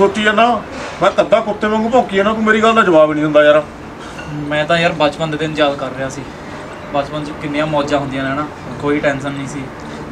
ਸੋਚੀ ਜਾਂਦਾ। ਮੈਂ ਕੱਦਾ ਕੁੱਤੇ ਵਾਂਗੂ ਭੌਂਕੀ ਜਾਂਦਾ ਤੂੰ ਮੇਰੀ ਗੱਲ ਦਾ ਜਵਾਬ ਨਹੀਂ ਦਿੰਦਾ ਯਾਰ। ਮੈਂ ਤਾਂ ਯਾਰ ਬਚਪਨ ਦੇ ਦਿਨ ਯਾਦ ਕਰ ਰਿਹਾ ਸੀ। ਬਚਪਨ 'ਚ ਕਿੰਨੀਆਂ ਮੌਜਾਂ ਹੁੰਦੀਆਂ ਨੇ ਨਾ ਕੋਈ ਟੈਨਸ਼ਨ ਨਹੀਂ ਸੀ।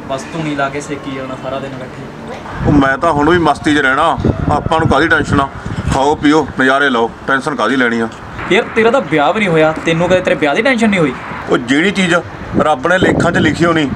ਬਸ ਧੂਣੀ ਲਾ ਕੇ ਸੇਕੀ ਜਾਣਾ ਸਾਰਾ ਦਿਨ ਇਕੱਠੇ। ਉਹ ਮੈਂ ਤਾਂ ਹੁਣ ਵੀ ਮਸਤੀ 'ਚ ਰਹਿਣਾ ਆਪਾਂ ਨੂੰ ਕਾਦੀ ਟੈਨਸ਼ਨ ਆ? ਖਾਓ ਪੀਓ ਨਜ਼ਾਰੇ ਲਓ ਟੈਨਸ਼ਨ ਕਾਦੀ ਲੈਣੀ ਆ? ਯਾਰ ਤੇਰਾ ਤਾਂ ਵਿਆਹ ਵੀ ਨਹੀਂ ਹੋਇਆ ਤੈਨੂੰ ਕਦੇ ਤੇਰੇ ਵਿਆਹ ਦੀ ਟੈਨਸ਼ਨ ਨਹੀਂ ਹੋਈ? ਉਹ ਜਿਹੜੀ ਚੀਜ਼ ਰੱਬ ਨੇ ਲੇਖਾਂ 'ਚ ਲਿਖੀ ਹੋਣੀ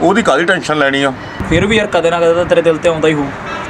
ਉਹਦੀ ਕਾਦੀ ਟੈਨਸ਼ਨ ਲੈਣੀ ਆ? ਫਿਰ ਵੀ ਯਾਰ ਕਦੇ ਨਾ ਕਦੇ ਤਾਂ ਤੇਰੇ ਦਿਲ ਤੇ ਆਉਂਦਾ ਹੀ ਹੋਊ।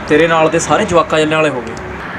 ਤੇਰੇ ਨਾਲ ਦੇ ਸਾਰੇ ਜਵਾਕਾਂ ਜੱਲੇ ਵਾਲੇ ਹੋ ਗਏ।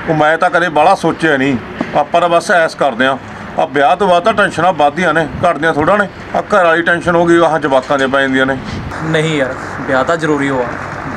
ਉਹ ਮੈਂ ਤਾਂ ਕਦੇ ਬਾਹਲਾ ਸੋਚਿਆ ਨਹੀਂ। ਆਪਾਂ ਤਾਂ ਬਸ ਐਸ ਕਰਦੇ ਆ ਆ ਵਿਆਹ ਤੋਂ ਬਾਅਦ ਤਾਂ ਟੈਨਸ਼ਨਾਂ ਵੱਧਦੀਆਂ ਨੇ ਘਟਦੀਆਂ ਥੋੜਾ ਨੇ। ਆ ਘਰ ਵਾਲੀ ਟੈਨਸ਼ਨ ਹੋ ਗਈ ਆਹ ਜਵਾਕਾਂ ਦੇ ਪੈ ਜਾਂਦੀਆਂ ਨੇ। ਨਹੀਂ ਯਾਰ ਵਿਆਹ ਤਾਂ ਜ਼ਰੂਰੀ ਹੋਆ।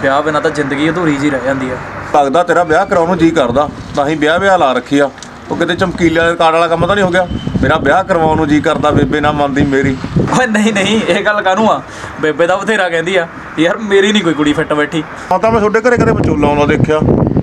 ਵਿਆਹ ਬਿਨਾਂ ਤਾਂ ਜ਼ਿੰਦਗੀ ਅਧੂਰੀ ਜੀ ਰਹਿ ਜਾਂਦੀ ਆ। ਲੱਗਦਾ ਤੇਰਾ ਵਿਆਹ ਕਰਾਉਣ ਨੂੰ ਜੀ ਕਰਦਾ। ਤਾਂ ਹੀ ਵਿਆਹ ਵਿਆਹ ਲਾ ਰੱਖੀ ਆ। ਉਹ ਕਿਤੇ ਚਮਕੀਲੇ ਵਾਲੇ ਕਾਰਡ ਵਾਲਾ ਕੰਮ ਤਾਂ ਨਹੀਂ ਹੋ ਗਿਆ। ਮੇਰਾ ਵਿਆਹ ਕਰਵਾਉਣ ਨੂੰ ਜੀ ਕਰਦਾ ਬੇਬੇ ਨਾ ਮੰਨਦੀ ਮੇਰੀ। ਓਏ ਨਹੀਂ ਨਹੀਂ ਇਹ ਗੱਲ ਕਾਹਨੂੰ ਆ? ਬੇਬੇ ਦਾ ਬਥੇਰਾ ਕਹਿੰਦੀ ਆ। ਯਾਰ ਮੇਰੀ ਨਹੀਂ ਕੋਈ ਕੁੜੀ ਫਿੱਟ ਬੈਠੀ। ਹਾਂ ਤਾਂ ਮੈਂ ਤੁਹਾਡੇ ਘਰੇ ਕਦੇ ਵਿਚੋਲਾ ਆਉਂਦਾ ਦੇਖਿਆ।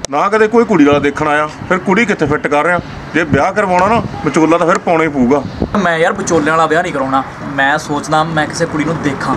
ਨਾ ਕਦੇ ਕੋਈ ਕੁੜੀ ਵਾਲਾ ਦੇਖਣ ਆਇਆ। ਫਿਰ ਕੁੜੀ ਕਿੱਥੇ ਫਿੱਟ ਕਰ ਰਿਹਾ? ਜੇ ਵਿਆਹ ਕਰਵਾਉਣਾ ਨਾ ਵਿਚੋਲਾ ਤਾਂ ਫਿਰ ਪਾਉਣਾ ਹੀ ਪਊਗਾ। ਮੈਂ ਯਾਰ ਵਿਚੋਲਿਆਂ ਵਾਲਾ ਵਿਆਹ ਨਹੀਂ ਕਰਾਉਣਾ। ਮੈਂ ਸੋਚਦਾ ਮੈਂ ਕਿਸੇ ਕੁੜੀ ਨੂੰ ਦੇਖਾਂ।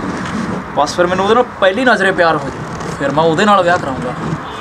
ਬਸ ਫਿਰ ਮੈਨੂੰ ਉਹਦੇ ਨਾਲ ਪਹਿਲੀ ਨਜ਼ਰੇ ਪਿਆਰ ਹੋ ਜਾਏ ਫਿਰ ਮੈਂ ਉਹਦੇ ਨਾਲ ਵਿਆਹ ਕਰਾਉਂਗਾ।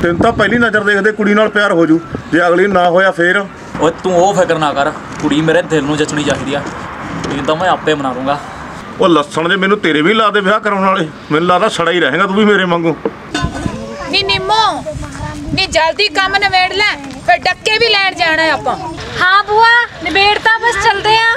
ਤੈਨੂੰ ਤਾਂ ਪਹਿਲੀ ਨਜ਼ਰ ਦੇਖਦੇ ਕੁੜੀ ਨਾਲ ਪਿਆਰ ਹੋ ਜੂ। ਜੇ ਅਗਲੀ ਨਾ ਹੋਇਆ ਫੇਰ? ਓਏ ਤੂੰ ਉਹ ਫਿਕਰ ਨਾ ਕਰ। ਕੁੜੀ ਮੇਰੇ ਦਿਲ ਨੂੰ ਜਚਣੀ ਚਾਹੀਦੀ ਆ। ਇਹ ਤਾਂ ਮੈਂ ਆਪੇ ਬਣਾ ਲੂੰਗਾ ਉਹ ਲੱਸਣ ਜੇ ਮੈਨੂੰ ਤੇਰੇ ਵੀ ਲਾ ਦੇ ਵਿਆਹ ਕਰਾਉਣ ਵਾਲੇ। ਮੈਨੂੰ ਲੱਗਦਾ ਸੜਾ ਹੀ ਰਹੇਗਾ ਤੂੰ ਵੀ ਮੇਰੇ ਵਾਂਗੂ। ਨੀ ਨਿੰਮੋ ਨੀ ਜਲਦੀ ਕੰਮ ਨਵੇੜ ਲੈ ਫਿਰ ਡੱਕੇ ਵੀ ਲੈਣ ਜਾਣਾ ਹੈ ਆਪਾਂ। ਹਾਂ ਬੁਆ ਨਿਬੇੜਤਾ ਬਸ ਚਲਦੇ ਆ।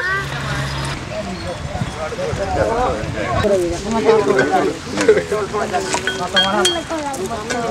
ਕਿਨੂੰ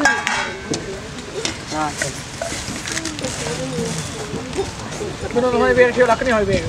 ਹੋਏ ਵੇਰ ਛੇ ਲੱਖ ਨਹੀਂ ਹੋਏ ਵੇਰ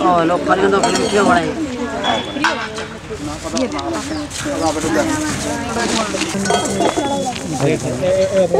ਉਹ ਲੋਕਾਂ ਨੇ ਤਾਂ ਫਿਲਮ ਕਿਉਂ ਬਣਾਈ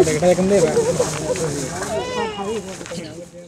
ਦੇਖਦਾ ਕੰਦੇ ਵਾ ਪੀਪਿਆਂ ਦੇ ਢੱਕਣ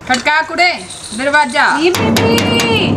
ਖੜਕਾ ਕੁੜੇ ਦਰਵਾਜ਼ਾ। ਜੀ ਬੀਬੀ।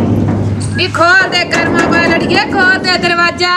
ਨੀ ਖੋਲ ਦੇ ਕਰਮਾ ਵਾਲੜੀਏ ਖੋਲ ਦੇ ਦਰਵਾਜ਼ਾ।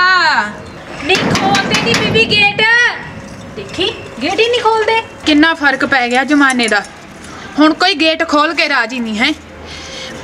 ਨਹੀਂ ਖੋਲਦੇ ਨਹੀਂ ਬੀਬੀ ਗੇਟ। ਦੇਖੀ ਗੇਟ ਹੀ ਨਹੀਂ ਖੋਲਦੇ। ਕਿੰਨਾ ਫ਼ਰਕ ਪੈ ਗਿਆ ਜ਼ਮਾਨੇ ਦਾ। ਹੁਣ ਕੋਈ ਗੇਟ ਖੋਲ ਕੇ ਰਾਜੀ ਨਹੀਂ ਹੈ।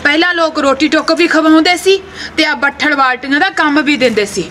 ਪਹਿਲਾਂ ਲੋਕ ਰੋਟੀ ਟੁੱਕ ਵੀ ਖਵਾਉਂਦੇ ਸੀ ਤੇ ਆ ਬੱਠਲ ਬਾਲਟੀਆਂ ਦਾ ਕੰਮ ਵੀ ਦਿੰਦੇ ਸੀ।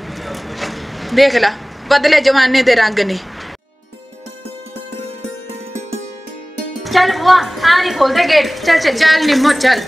ਦੇਖ ਲੈ ਬਦਲੇ ਜ਼ਮਾਨੇ ਦੇ ਰੰਗ ਨੇ। ਚੱਲ ਬੁਆ ਆ ਨਹੀਂ ਖੋਲਦੇ ਗੇਟ। ਚੱਲ ਚੱਲ ਚੱਲ ਨਿੰਮੋ ਚੱਲ।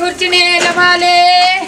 ਖੁਰਚਣੇ ਲਵਾ ਲੈ।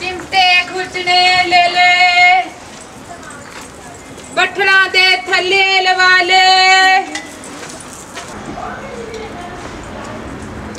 ਚਿਮਟੇ ਖੁਰਚਣੇ ਲੈ ਲੈ। ਬੱਠਲਾਂ ਦੇ ਥੱਲੇ ਲਵਾ ਲੈ।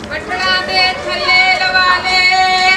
ਬੱਠਲਾਂ ਦੇ ਥੱਲੇ ਲਵਾ ਲੈ।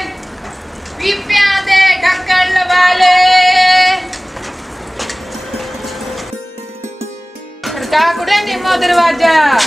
ਪੀਪਿਆਂ ਦੇ ਢੱਕਣ ਲਵਾ ਲੈ। ਖੜਕਾ ਕੁੜੇ ਨਿੰਮੋ ਦਰਵਾਜ਼ਾ।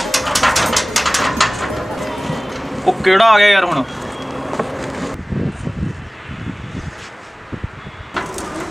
ਕਿਹੜਾ ਆ ਗਿਆ ਯਾਰ ਹੁਣ?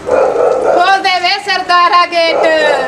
ਖੋਲ ਦੇ ਵੇ ਸਰਦਾਰਾ ਗੇਟ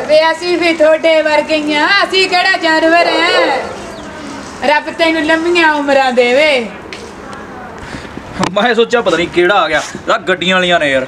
ਵੇ ਅਸੀਂ ਵੀ ਤੁਹਾਡੇ ਵਰਗੀਆਂ ਅਸੀਂ ਕਿਹੜਾ ਜਾਨਵਰ ਐ ਰੱਬ ਤੈਨੂੰ ਲੰਮੀਆਂ ਉਮਰਾਂ ਦੇਵੇ। ਮੈਂ ਸੋਚਿਆ ਪਤਾ ਨਹੀਂ ਕਿਹੜਾ ਆ ਗਿਆ। ਆ ਗੱਡੀਆਂ ਵਾਲੀਆਂ ਨੇ ਯਾਰ।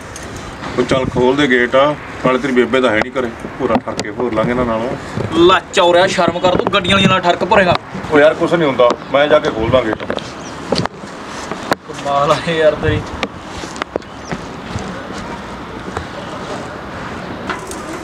ਉਹ ਚੱਲ ਖੋਲ ਦੇ ਗੇਟ ਨਾਲੇ ਤੇਰੀ ਬੇਬੇ ਤਾਂ ਹੈ ਨਹੀਂ ਘਰੇ। ਪੂਰਾ ਠੱਕ ਕੇ ਹੋਰ ਲਾਂਗੇ ਇਹਨਾਂ ਨਾਲ। ਲਾ ਚੌਰਿਆ ਸ਼ਰਮ ਕਰ ਤੂੰ ਗੱਡੀਆਂ ਵਾਲੀਆਂ ਨਾਲ ਠਰਕ ਭਰੇਗਾ। ਉਹ ਯਾਰ ਕੁਛ ਨਹੀਂ ਹੁੰਦਾ ਮੈਂ ਜਾ ਕੇ ਗੇਟ ਕਮਾਲ ਆ ਯਾਰ ਤੇਰੀ।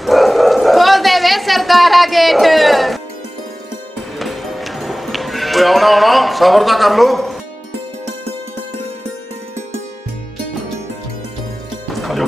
ਖੋਲ ਦੇ ਵੇ ਸਰਦਾਰਾ ਗੇਟ। ਓਏ ਆਉਣਾ ਆਉਣਾ ਸਬਰ ਤਾਂ ਕਰ ਲੋ ਆਜੋ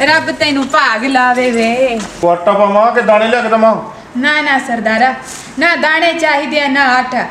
ਰੱਬ ਤੈਨੂੰ ਭਾਗ ਲਾਵੇ ਵੇ। ਉਹ ਆਟਾ ਪਾਵਾਂ ਕਿ ਦਾਣੇ ਲਿਆ ਕੇ ਦਵਾਂ? ਨਾ ਨਾ ਸਰਦਾਰਾ ਨਾ ਦਾਣੇ ਚਾਹੀਦੇ ਆ, ਨਾ ਆਟਾ।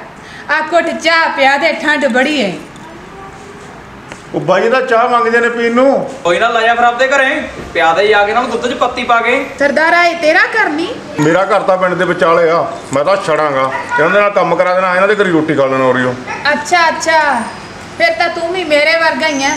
ਆ ਕੁੱਟ ਚਾਹ ਪਿਆ ਦੇ ਠੰਡ ਬੜੀ ਹੈ ਉਹ ਬਾਈ ਦਾ ਚਾਹ ਮੰਗਦੇ ਨੇ ਪੀਣ ਨੂੰ। ਕੋਈ ਨਾ ਲਾਇਆ ਫਿਰ ਆਪਦੇ ਘਰੇ। ਪਿਆਦਾ ਹੀ ਆ ਕੇ ਨਾਲ ਦੁੱਧ 'ਚ ਪੱਤੀ ਪਾ ਕੇ। ਸਰਦਾਰਾ ਇਹ ਤੇਰਾ ਕਰਨੀ ਮੇਰਾ ਘਰ ਤਾਂ ਪਿੰਡ ਦੇ ਵਿਚਾਲੇ ਆ। ਮੈਂ ਤਾਂ ਛੜਾਂਗਾ। ਇਹਨਾਂ ਦੇ ਨਾਲ ਕੰਮ ਕਰਾ ਦੇਣਾ ਇਹਨਾਂ ਦੇ ਘਰੀ ਰੋਟੀ ਖਾ ਲੈਣਾ ਔਰੀਓ ਅੱਛਾ ਅੱਛਾ। ਫਿਰ ਤਾਂ ਤੂੰ ਵੀ ਮੇਰੇ ਵਰਗਾ ਹੀ ਹੈ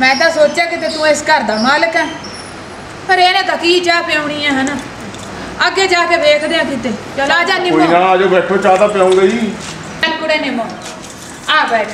ਮੈਂ ਤਾਂ ਸੋਚਿਆ ਕਿ ਤੂੰ ਇਸ ਘਰ ਦਾ ਮਾਲਕ ਹੈ ਪਰ ਇਹਨੇ ਤਾਂ ਕੀ ਚਾਹ ਪਿਉਣੀ ਹੈ ਹਨਾ? ਅੱਗੇ ਜਾ ਕੇ ਵੇਖਦੇ ਆ ਕਿਤੇ। ਚਲ ਆ ਜਾ ਕੋਈ ਨਿੰਮੋ ਨਾ ਆਜੋ ਬੈਠੋ ਚਾਹ ਤਾਂ ਪਿਆਉਂਗੇ ਜੀ। ਚੱਲ ਕੁੜੇ ਨਿੰਮੋ ਆ ਬੈਠ।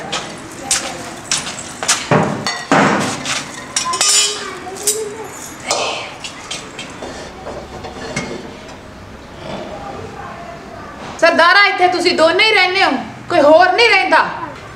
ਸਰਦਾਰਾ ਇੱਥੇ ਤੁਸੀਂ ਦੋਨੇ ਹੀ ਰਹਿੰਦੇ ਹੋ। ਕੋਈ ਹੋਰ ਨਹੀਂ ਰਹਿੰਦਾ।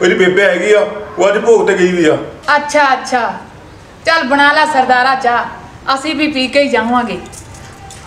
ਉਹਦੀ ਬੇਬੇ ਹੈਗੀ ਆ ਉਹ ਅੱਜ ਭੋਗ ਤੇ ਗਈ ਵੀ ਆ। ਅੱਛਾ ਅੱਛਾ। ਚੱਲ ਬਣਾ ਲੈ ਸਰਦਾਰਾ ਚਾਹ ਅਸੀਂ ਵੀ ਪੀ ਕੇ ਹੀ ਜਾਵਾਂਗੇ।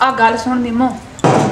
ਆ ਗੱਲ ਸੁਣ ਨਿੰਮੋ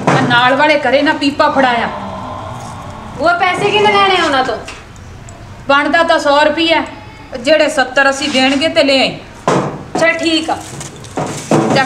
ਆ ਨਾਲ ਵਾਲੇ ਕਰੇ ਨਾ ਪੀਪਾ ਫੜਾਇਆ। ਉਹ ਪੈਸੇ ਕਿੰਨੇ ਲੈਣੇ ਆ ਉਹਨਾਂ ਤੋਂ? ਬਣਦਾ ਤਾਂ 100 ਰੁਪਈਆ ਜਿਹੜੇ 70 ਅਸੀਂ ਦੇਣਗੇ ਤੇ ਲੈ ਆਈ। ਚਲ ਠੀਕ ਆ ਜਾ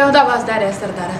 ਫੜਾਏ ਜਿਉਂਦਾ ਵਸਦਾ ਰਹਿ ਸਰਦਾਰਾ?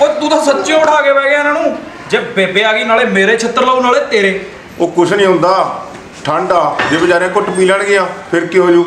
ਓ ਤੂੰ ਤਾਂ ਸੱਚੀ ਉਠਾ ਕੇ ਬਹਿ ਗਿਆ ਇਹਨਾਂ ਨੂੰ। ਜੇ ਬੇਬੇ ਆ ਗਈ ਨਾਲੇ ਮੇਰੇ ਛੱਤਰ ਲਾਉ ਨਾਲੇ ਤੇਰੇ। ਉਹ ਕੁਛ ਨਹੀਂ ਹੁੰਦਾ। ਠੰਡ ਆ। ਜੇ ਵਿਚਾਰੇ ਘੁੱਟ ਪੀ ਲੈਣਗੀਆਂ ਫਿਰ ਕੀ ਹੋ ਜੂ?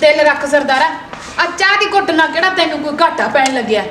ਦਿਲ ਰੱਖ ਸਰਦਾਰਾ। ਆ ਚਾਹ ਦੀ ਘੁੱਟ ਨਾਲ ਕਿਹੜਾ ਤੈਨੂੰ ਕੋਈ ਘਾਟਾ ਪੈਣ ਲੱਗਿਆ?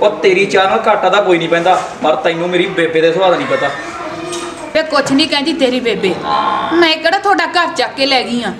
ਉਹ ਤੇਰੀ ਚਾਹ ਨਾਲ ਘਾਟਾ ਤਾਂ ਕੋਈ ਨਹੀਂ ਪੈਂਦਾ। ਪਰ ਤੈਨੂੰ ਮੇਰੀ ਬੇਬੇ ਦੇ ਸੁਭਾਅ ਦਾ ਨਹੀਂ ਪਤਾ। ਵੇ ਕੁਛ ਨਹੀਂ ਕਹਿੰਦੀ ਤੇਰੀ ਬੇਬੇ। ਮੈਂ ਕਿਹੜਾ ਤੁਹਾਡਾ ਘਰ ਚੱਕ ਕੇ ਲੈ ਗਈ ਆ?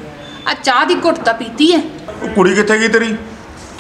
ਆ ਚਾਹ ਦੀ ਘੁੱਟ ਤਾਂ ਪੀਤੀ ਐ। ਉਹ ਕੁੜੀ ਕਿੱਥੇ ਗਈ ਤੇਰੀ?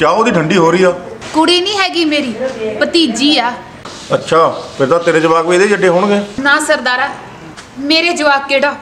ਚਾਹ ਉਹਦੀ ਠੰਡੀ ਹੋ ਰਹੀ ਆ। ਕੁੜੀ ਨਹੀਂ ਹੈਗੀ ਮੇਰੀ ਭਤੀਜੀ ਆ। ਅੱਛਾ ਫਿਰ ਤਾਂ ਤੇਰੇ ਜਵਾਕ ਵੀ ਇਹਦੇ ਜੱਡੇ ਹੋਣਗੇ। ਨਾ ਸਰਦਾਰਾ ਮੇਰੇ ਜਵਾਕ ਕਿਹੜਾ?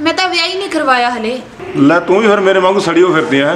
ਮੈਂ ਤਾਂ ਵਿਆਹ ਹੀ ਨਹੀਂ ਕਰਵਾਇਆ ਹਲੇ। ਲੈ ਤੂੰ ਵੀ ਫਿਰ ਮੇਰੇ ਵਾਂਗੂ ਸੜੀਓ ਫਿਰਦੀ ਐ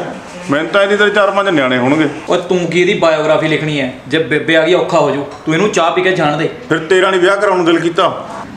ਮੈਨੂੰ ਤਾਂ ਇਹਦੀ ਤੇਰੇ ਚਾਰ ਪੰਜ ਨਿਆਣੇ ਹੋਣਗੇ। ਓਏ ਤੂੰ ਕੀ ਇਹਦੀ ਬਾਇਓਗ੍ਰਾਫੀ ਲਿਖਣੀ ਹੈ ਜੇ ਬੇਬੇ ਆ ਗਈ ਔਖਾ ਹੋ ਜਾਊ। ਤੂੰ ਇਹਨੂੰ ਚਾਹ ਪੀ ਕੇ ਜਾਣ ਦੇ। ਫਿਰ ਤੇਰਾ ਨਹੀਂ ਵਿਆਹ ਕਰਾਉਣ ਨੂੰ ਦਿਲ ਕੀਤਾ।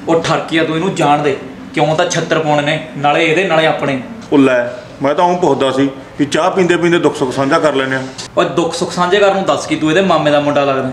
ਉਹ ਠਰਕੀਆ ਤੂੰ ਇਹਨੂੰ ਜਾਣ ਦੇ। ਕਿਉਂ ਤਾਂ ਛੱਤਰ ਪਾਉਣੇ ਨੇ ਨਾਲੇ ਇਹਦੇ ਨਾਲੇ ਆਪਣੇ। ਉਹ ਲੈ ਮੈਂ ਤਾਂ ਉਹ ਪੁੱਛਦਾ ਸੀ ਕਿ ਚਾਹ ਪੀਂਦੇ ਪੀਂਦੇ ਦੁੱਖ ਸੁੱਖ ਸਾਂਝਾ ਕਰ ਲੈਨੇ ਆ। ਓਏ ਦੁੱਖ ਸੁੱਖ ਸਾਂਝੇ ਕਰਨ ਨੂੰ ਦੱਸ ਕੀ ਤੂੰ ਇਹਦੇ ਮਾਮੇ ਦਾ ਮੁੰਡਾ ਲੱਗਦਾ।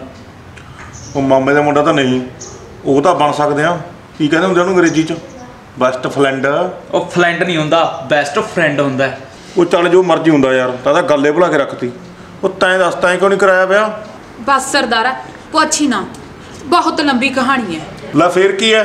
ਉਹ ਮਾਮੇ ਦਾ ਮੁੰਡਾ ਤਾਂ ਨਹੀਂ ਉਹ ਤਾਂ ਬਣ ਸਕਦੇ ਆ। ਕੀ ਕਹਿੰਦੇ ਹੁੰਦੇ ਉਹਨੂੰ ਅੰਗਰੇਜ਼ੀ ਚ? ਬੈਸਟ ਫਰੈਂਡ ਉਹ ਫਲੈਂਡ ਨਹੀਂ ਹੁੰਦਾ ਬੈਸਟ ਫਰੈਂਡ ਹੁੰਦਾ। ਹੈ। ਉਹ ਚੱਲ ਜੋ ਮਰਜ਼ੀ ਹੁੰਦਾ ਯਾਰ ਤਾਂ ਤਾਂ ਗੱਲੇ ਭੁਲਾ ਕੇ ਰੱਖਤੀ। ਉਹ ਤੈਂ ਦੱਸ ਤੈਂ ਕਿਉਂ ਨਹੀਂ ਕਰਾਇਆ ਵਿਆਹ? ਬਸ ਸਰਦਾਰਾ ਪੁੱਛ ਹੀ ਨਾ। ਬਹੁਤ ਲੰਬੀ ਕਹਾਣੀ ਹੈ। ਲੈ ਫੇਰ ਕੀ ਐ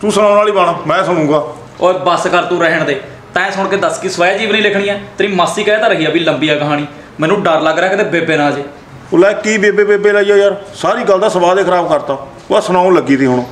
ਤੂੰ ਸੁਣਾਉਣ ਵਾਲੀ ਬਣ ਮੈਂ ਸੁਣੂਗਾ। ਓਏ ਬੱਸ ਕਰ ਤੂੰ ਰਹਿਣ ਦੇ। ਤੈਂ ਸੁਣ ਕੇ ਦੱਸ ਕੀ ਸਵੈ ਜੀਵਨੀ ਲਿਖਣੀ ਹੈ ਤੇਰੀ ਮਾਸੀ ਕਹਿ ਤਾਂ ਰਹੀ ਆ ਵੀ ਲੰਬੀ ਆ ਕਹਾਣੀ। ਮੈਨੂੰ ਡਰ ਲੱਗ ਰਿਹਾ ਕਿਤੇ ਬੇਬੇ ਨਾ ਆ ਜੇ। ਉਹ ਲੈ ਕੀ ਬੇਬੇ ਬੇਬੇ ਲਈ ਆ ਯਾਰ? ਸਾਰੀ ਗੱਲ ਦਾ ਸਵਾਦ ਹੀ ਖਰਾਬ ਕਰਤਾ। ਉਹ ਸੁਣਾਉਣ ਲੱਗੀ ਤੀ ਹੁਣ।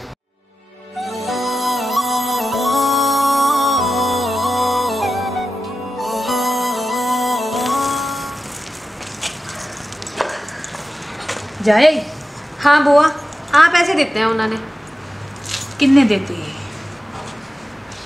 ਜਾਏ ਹਾਂ ਬੂਆ ਆ ਪੈਸੇ ਦਿੱਤੇ ਆ ਉਹਨਾਂ ਨੇ। ਕਿੰਨੇ ਦੇਤੇ?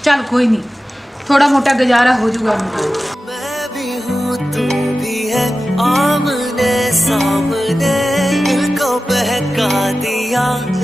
ਚੱਲ ਕੋਈ ਨਹੀਂ। ਥੋੜਾ ਮੋਟਾ ਗੁਜ਼ਾਰਾ ਹੋ ਜਾਊਗਾ ਉਹਨਾਂ ਦਾ। मैं भी हूँ तू भी है आमने सामने दिल को बहका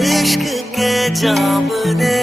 इश्क के जाम ने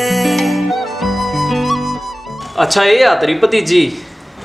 ਅੱਛਾ ਇਹ ਆ ਤੇਰੀ ਭਤੀਜੀ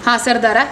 ਹਾਂ ਸਰਦਾਰਾ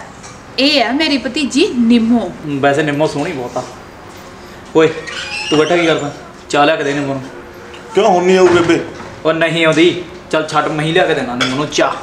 ਇਹ ਹੈ ਮੇਰੀ ਭਤੀਜੀ ਨਿੰਮੋ ਵੈਸੇ ਨਿੰਮੋ ਸੋਹਣੀ ਬਹੁਤ ਆ ਓਏ ਤੂੰ ਬੈਠਾ ਕੀ ਕਰਦਾ ਚਾਹ ਲਿਆ ਕੇ ਦੇ ਨਿੰਮੋ ਨੂੰ ਕਿਉਂ ਹੁਣ ਨਹੀਂ ਆਊ ਬੇਬੇ ਉਹ ਨਹੀਂ ਆਉਂਦੀ ਚੱਲ ਛੱਡ ਮੈਂ ਹੀ ਲਿਆ ਕੇ ਦੇਣਾ ਨਿੰਮੋ ਨੂੰ ਚਾਹ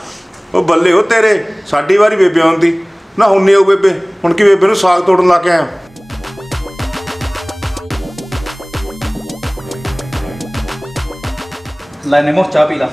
ਉਹ ਬੱਲੇ ਉਹ ਤੇਰੇ ਸਾਡੀ ਵਾਰੀ ਬੇਬੇ ਆਉਂਦੀ ਨਾ ਹੁਣ ਨਹੀਂ ਆਊ ਬੇਬੇ ਹੁਣ ਕੀ ਬੇਬੇ ਨੂੰ ਸਾਗ ਤੋੜਨ ਲਾ ਕੇ ਆਇਆ ਲੈ ਨਿੰਮੋ ਚਾਹ ਪੀ ਲਾ।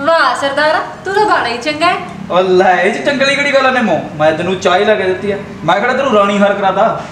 ਵਾਹ ਸਰਦਾਰਾ ਤੂੰ ਤਾਂ ਬੜਾ ਹੀ ਚੰਗਾ ਹੈ। ਉਹ ਲੈ ਇਹ ਚ ਚੰਗਲੀ ਕਿਹੜੀ ਗੱਲ ਆ ਨਿੰਮੋ? ਮੈਂ ਤੈਨੂੰ ਚਾਹ ਹੀ ਲੈ ਕੇ ਦਿੱਤੀ ਆ। ਮੈਂ ਕਿਹੜਾ ਤੈਨੂੰ ਰਾਣੀ ਹਾਰ ਕਰਾਤਾ?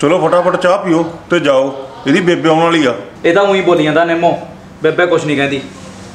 ਚਲੋ ਫਟਾਫਟ ਚਾਹ ਪੀਓ ਤੇ ਜਾਓ। ਇਹਦੀ ਬੇਬੇ ਆਉਣ ਵਾਲੀ ਆ। ਇਹ ਤਾਂ ਉਹੀ ਬੋਲੀ ਜਾਂਦਾ ਨਿੰਮੋ। ਬੇਬੇ ਕੁਛ ਨਹੀਂ ਕਹਿੰਦੀ।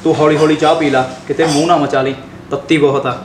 ਤੂੰ ਹੌਲੀ ਹੌਲੀ ਚਾਹ ਪੀ ਲਾ ਕਿਤੇ ਮੂੰਹ ਨਾ ਮਚਾ ਲਈ। ਤੱਤੀ ਬਹੁਤ ਆ।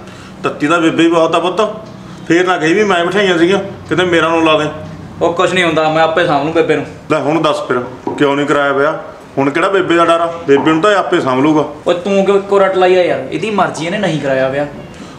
ਤੱਤੀ ਦਾ ਬੇਬੇ ਬਹੁਤ ਆ ਪੁੱਤ। ਫੇਰ ਨਾ ਕਹੀ ਵੀ ਮੈਂ ਬਿਠਾਈਆਂ ਸੀਗੀਆਂ ਕਿਤੇ ਮੇਰਾ ਨੂੰ ਲਾ ਦੇ। ਉਹ ਕੁਛ ਨਹੀਂ ਹੁੰਦਾ ਮੈਂ ਆਪੇ ਸਾਂਭ ਲੂੰ ਬੇਬੇ ਨੂੰ। ਲੈ ਹੁਣ ਦੱਸ ਫਿਰ ਕਿਉਂ ਨਹੀਂ ਕਰਾਇਆ ਵਿਆਹ ਹੁਣ ਕਿਹੜਾ ਬੇਬੇ ਦਾ ਡਰ ਆ? ਬੇਬੇ ਨੂੰ ਤਾਂ ਆਪੇ ਸਾਂਭ ਲੂਗਾ। ਓਏ ਤੂੰ ਕਿਉਂ ਇੱਕੋ ਰੱਟ ਲਾਈ ਆ ਯਾਰ? ਇਹਦੀ ਮਰਜ਼ੀ ਇਹਨੇ ਨਹੀਂ ਕਰਾਇਆ ਵਿਆਹ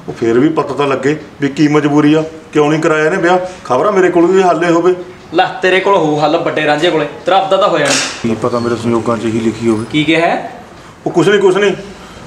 ਉਹ ਫੇਰ ਵੀ ਪਤਾ ਤਾਂ ਲੱਗੇ ਵੀ ਕੀ ਮਜਬੂਰੀ ਆ। ਕਿਉਂ ਨਹੀਂ ਕਰਾਇਆ ਇਹਨੇ ਵਿਆਹ? ਖਬਰਾਂ ਮੇਰੇ ਕੋਲ ਵੀ ਹੱਲੇ ਹੋਵੇ। ਲੈ ਤੇਰੇ ਕੋਲ ਹੋਊ ਹੱਲ ਵੱਡੇ ਰਾਂਝੇ ਕੋਲੇ। ਤੇਰਾ ਆਪਦਾ ਤਾਂ ਹੋਇਆ ਨੀ। ਕੀ ਪਤਾ ਮੇਰੇ ਸੰਯੋਗਾਂ 'ਚ ਹੀ ਲਿਖੀ ਹੋਵੇ। ਕੀ ਕਿਹਾ ਹੈ? ਉਹ ਕੁਛ ਨਹੀਂ ਕੁਛ ਨਹੀਂ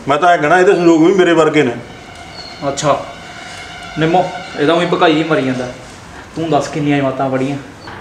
ਮੈਂ ਤਾਂ ਇਹ ਗਣਾ ਇਹਦੇ ਸੰਯੋਗ ਵੀ ਮੇਰੇ ਵਰਗੇ ਨੇ। ਅੱਛਾ। ਨਿੰਮੋ ਇਹਦਾ ਉਹੀ ਭਕਾਈ ਹੀ ਮਰੀ ਜਾਂਦਾ। ਤੂੰ ਦੱਸ ਕਿੰਨੀਆਂ ਮਾਤਾਂ ਪੜੀਆਂ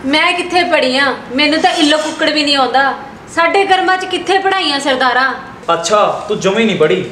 ਮੈਂ ਕਿੱਥੇ ਪੜੀ ਆ ਮੈਨੂੰ ਤਾਂ ਇੱਲੋ ਕੁੱਕੜ ਵੀ ਨਹੀਂ ਆਉਂਦਾ। ਸਾਡੇ ਕਰਮਾਂ 'ਚ ਕਿੱਥੇ ਪੜਾਈਆਂ ਸਰਦਾਰਾ? ਅੱਛਾ ਤੂੰ ਜਮੀ ਨਹੀਂ ਪੜੀ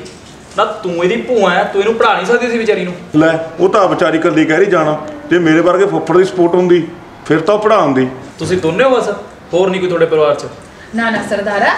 ਨਾ ਤੂੰ ਇਹਦੀ ਭੂਆ ਹੈ ਤੂੰ ਇਹਨੂੰ ਪੜਾ ਨਹੀਂ ਸਕਦੀ ਸੀ ਵਿਚਾਰੀ ਨੂੰ। ਲੈ ਉਹ ਤਾਂ ਵਿਚਾਰੀ ਕੱਲੀ ਕਹਿ ਰਹੀ ਜਾਣਾ। ਜੇ ਮੇਰੇ ਵਰਗੇ ਫੁੱਫੜ ਦੀ ਸਪੋਰਟ ਹੁੰਦੀ ਫਿਰ ਤਾਂ ਪੜਾਉਂਦੀ ਤੁਸੀਂ ਦੋਨੇ ਹੋ ਬਸ ਹੋਰ ਨਹੀਂ ਕੋਈ ਤੁਹਾਡੇ ਪਰਿਵਾਰ 'ਚ। ਨਾ ਨਾ ਸਰਦਾਰਾ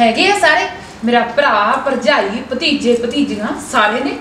ਹੈਗੇ ਆ ਸਾਰੇ। ਮੇਰਾ ਭਰਾ ਭਰਜਾਈ ਭਤੀਜੇ ਭਤੀਜੀਆਂ ਸਾਰੇ ਨੇ।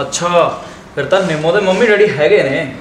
ਅੱਛਾ ਫਿਰ ਤਾਂ ਨਿੰਮੋ ਦੇ ਮੰਮੀ ਡੈਡੀ ਹੈਗੇ ਨੇ।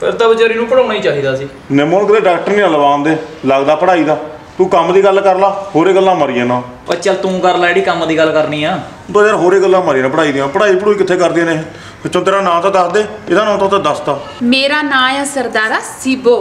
ਫਿਰ ਤਾਂ ਵਿਚਾਰੀ ਨੂੰ ਪੜਾਉਣਾ ਹੀ ਚਾਹੀਦਾ ਸੀ। ਨਿੰਮੋ ਨੂੰ ਕਿਤੇ ਡਾਕਟਰ ਨਹੀਂ ਲਵਾਉਂਦੇ ਲੱਗਦਾ ਪੜ੍ਹਾਈ ਦਾ। ਤੂੰ ਕੰਮ ਦੀ ਗੱਲ ਕਰ ਲਾ ਹੋਰੇ ਗੱਲਾਂ ਮਾਰੀ ਜਾਣਾ ਓ ਚੱਲ ਤੂੰ ਕਰ ਲੈ ਜਿਹੜੀ ਕੰਮ ਦੀ ਗੱਲ ਕਰਨੀ ਆ। ਤੂੰ ਯਾਰ ਹੋਰੇ ਗੱਲਾਂ ਮਾਰੀ ਨਾ ਪੜ੍ਹਾਈ ਦੀਆਂ। ਪੜ੍ਹਾਈ ਪੜੂਈ ਕਿੱਥੇ ਕਰਦੀਆਂ ਨੇ ਇਹ? ਵਿੱਚੋਂ ਤੇਰਾ ਨਾਂ ਤਾਂ ਦੱਸ ਦੇ ਇਹਦਾ ਨਾਂ ਤਾਂ ਤਾਂ। ਦੱਸਤਾ ਮੇਰਾ ਨਾਂ ਹੈ ਸਰਦਾਰਾ ਸੀਬੋ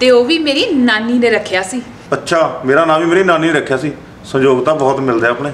ਤੇ ਉਹ ਵੀ ਮੇਰੀ ਨਾਨੀ ਨੇ ਰੱਖਿਆ ਸੀ। ਅੱਛਾ ਮੇਰਾ ਨਾਂ ਵੀ ਮੇਰੀ ਨਾਨੀ ਨੇ ਰੱਖਿਆ ਸੀ। ਸੰਯੋਗ ਤਾਂ ਬਹੁਤ ਮਿਲਦੇ ਆ ਆਪਣੇ।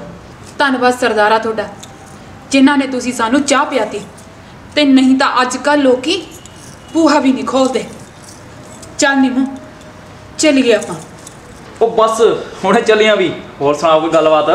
ਧੰਨਵਾਦ ਸਰਦਾਰਾ ਤੁਹਾਡਾ ਜਿਨ੍ਹਾਂ ਨੇ ਤੁਸੀਂ ਸਾਨੂੰ ਚਾਹ ਪਿਆਤੀ। ਤੇ ਨਹੀਂ ਤਾਂ ਅੱਜ ਕੱਲ ਲੋਕੀ ਬੂਹਾ ਵੀ ਨਹੀਂ ਖੋਲਦੇ। ਚੱਲ ਨਿੰਮੋ ਚਲੀਏ ਆਪਾਂ। ਉਹ ਬਸ ਹੁਣੇ ਚੱਲੀਆਂ ਵੀ। ਹੋਰ ਸੁਣਾ ਕੋਈ ਗੱਲਬਾਤ?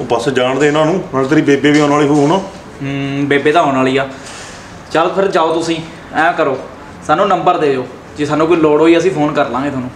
ਉਹ ਬੱਸ ਜਾਣ ਦੇ ਇਹਨਾਂ ਨੂੰ ਨਾਲ ਤੇਰੀ ਬੇਬੇ ਵੀ ਆਉਣ ਵਾਲੀ ਹੋਊ ਨਾ। ਹੂੰ ਬੇਬੇ ਤਾਂ ਆਉਣ ਵਾਲੀ ਆ। ਚੱਲ ਫਿਰ ਜਾਓ ਤੁਸੀਂ ਐਂ ਕਰੋ ਸਾਨੂੰ ਨੰਬਰ ਦੇ ਦਿਓ। ਜੇ ਸਾਨੂੰ ਕੋਈ ਲੋੜ ਹੋਈ ਅਸੀਂ ਫੋਨ ਕਰ ਲਾਂਗੇ ਤੁਹਾਨੂੰ।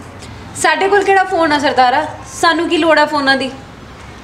ਸਾਡੇ ਕੋਲ ਕਿਹੜਾ ਫੋਨ ਆ ਸਰਦਾਰਾ? ਸਾਨੂੰ ਕੀ ਲੋੜ ਆ ਫੋਨਾਂ ਦੀ?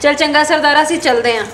ਚਲ ਚੰਗਾ ਸਰਦਾਰਾ ਅਸੀਂ ਚੱਲਦੇ ਆਂ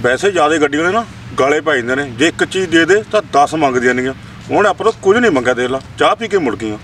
ਵੈਸੇ ਜ਼ਿਆਦਾ ਗੱਡੀਆਂ ਨੇ ਨਾ ਗਾਲੇ ਪੈ ਜਾਂਦੇ ਨੇ। ਜੇ ਇੱਕ ਚੀਜ਼ ਦੇ ਦੇ ਤਾਂ 10 ਮੰਗਦੀਆਂ ਨੇਗੀਆਂ। ਹੁਣ ਆਪਾਂ ਤੋਂ ਕੁਝ ਨਹੀਂ ਮੰਗਿਆ ਦੇ ਲਾ ਚਾਹ ਪੀ ਕੇ ਮੁੜ ਗਈਆਂ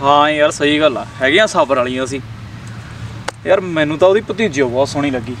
ਹਾਂ ਯਾਰ ਸਹੀ ਗੱਲ ਆ। ਹੈਗੀਆਂ ਸਬਰ ਵਾਲੀਆਂ ਅਸੀਂ ਯਾਰ ਮੈਨੂੰ ਤਾਂ ਉਹਦੀ ਭਤੀਜੀ ਬਹੁਤ ਸੋਹਣੀ ਲੱਗੀ।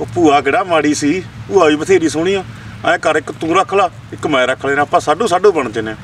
ਉਹ ਭੂਆ ਕਿਹੜਾ ਮਾੜੀ ਸੀ? ਭੂਆ ਵੀ ਬਥੇਰੀ ਸੋਹਣੀ ਆ। ਐ ਕਰ ਇੱਕ ਤੂੰ ਰੱਖ ਲਾ ਇੱਕ ਮੈਂ ਰੱਖ ਲੈਣਾ। ਆਪਾਂ ਸਾਡੂ ਸਾਡੂ ਬਣ ਜੰਨੇ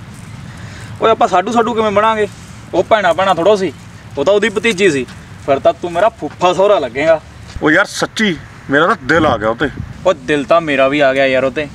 ਓਏ ਆਪਾਂ ਸਾਡੂ ਸਾਡੂ ਕਿਵੇਂ ਬਣਾਂਗੇ? ਉਹ ਭੈਣਾ ਭੈਣਾ ਥੋੜੋ ਸੀ। ਉਹ ਤਾਂ ਉਹਦੀ ਭਤੀਜੀ ਸੀ। ਫਿਰ ਤਾਂ ਤੂੰ ਮੇਰਾ ਫੁੱਫਾ ਸਹੁਰਾ ਲੱਗੇਗਾ। ਉਹ ਯਾਰ ਸੱਚੀ ਮੇਰਾ ਤਾਂ ਦਿਲ ਆ ਗਿਆ ਉਤੇ ਉਹ ਦਿਲ ਤਾਂ ਮੇਰਾ ਵੀ ਆ ਗਿਆ ਯਾਰ ਉਹ ਤੇ।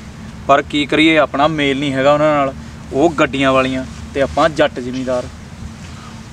ਪਰ ਕੀ ਕਰੀਏ ਆਪਣਾ ਮੇਲ ਨਹੀਂ ਹੈਗਾ ਉਹਨਾਂ ਨਾਲ। ਉਹ ਗੱਡੀਆਂ ਵਾਲੀਆਂ ਤੇ ਆਪਾਂ ਜੱਟ ਜ਼ਿਮੀਂਦਾਰ।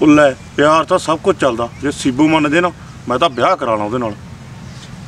ਉਹ ਲੈ ਪਿਆਰ ਤਾਂ ਸਭ ਕੁਝ ਚੱਲਦਾ। ਜੇ ਸੀਬੂ ਮੰਨਦੇ ਨਾ ਮੈਂ ਤਾਂ ਵਿਆਹ ਕਰਾਣਾ ਉਹਦੇ ਨਾਲ।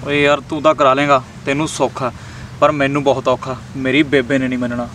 ਓਏ ਯਾਰ ਤੂੰ ਤਾਂ ਕਰਾ ਲੇਗਾ ਤੈਨੂੰ ਸੌਖਾ ਪਰ ਮੈਨੂੰ ਬਹੁਤ ਔਖਾ ਮੇਰੀ ਬੇਬੇ ਨੇ ਨਹੀਂ ਮੰਨਣਾ।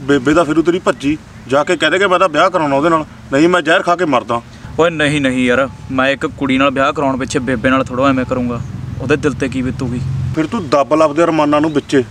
ਬੇਬੇ ਦਾ ਫਿਰ ਤੇਰੀ ਭੱਜੀ। ਜਾ ਕੇ ਕਹਿ ਦੇ ਕਿ ਮੈਂ ਤਾਂ ਵਿਆਹ ਕਰਾਉਣਾ ਉਹਦੇ ਨਾਲ। ਨਹੀਂ ਮੈਂ ਜ਼ਹਿਰ ਖਾ ਕੇ ਮਰਦਾ। ਓਏ ਨਹੀਂ ਨਹੀਂ ਯਾਰ। ਮੈਂ ਇੱਕ ਕੁੜੀ ਨਾਲ ਵਿਆਹ ਕਰਾਉਣ ਪਿੱਛੇ ਬੇਬੇ ਨਾਲ ਥੋੜਾ ਐਵੇਂ ਕਰੂੰਗਾ। ਉਹਦੇ ਦਿਲ ਤੇ ਕੀ ਬੀਤੂਗੀ? ਫਿਰ ਤੂੰ ਦੱਬ ਲੱਭਦੇ ਅਰਮਾਨਾਂ ਨੂੰ ਵਿੱਚੇ।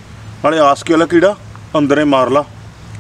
ਨਾਲੇ ਆਸਕੀ ਵਾਲਾ ਕੀੜਾ? ਅੰਦਰੇ ਮਾਰ ਲਾ।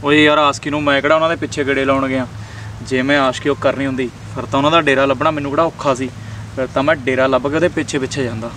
ਓਏ ਯਾਰ ਆਸ਼ਕੀ ਨੂੰ ਮੈਂ ਕਿਹੜਾ ਉਹਨਾਂ ਦੇ ਪਿੱਛੇ ਗੇੜੇ ਲਾਉਣ ਗਿਆ। ਜੇ ਮੈਂ ਆਸ਼ਕੀ ਉਹ ਕਰਨੀ ਹੁੰਦੀ ਫਿਰ ਤਾਂ ਉਹਨਾਂ ਦਾ ਡੇਰਾ ਲੱਭਣਾ ਮੈਨੂੰ ਕਿਹੜਾ ਔਖਾ ਸੀ। ਫਿਰ ਤਾਂ ਮੈਂ ਡੇਰਾ ਲੱਭ ਕੇ ਉਹਦੇ ਪਿੱਛੇ ਪਿੱਛੇ ਜਾਂਦਾ।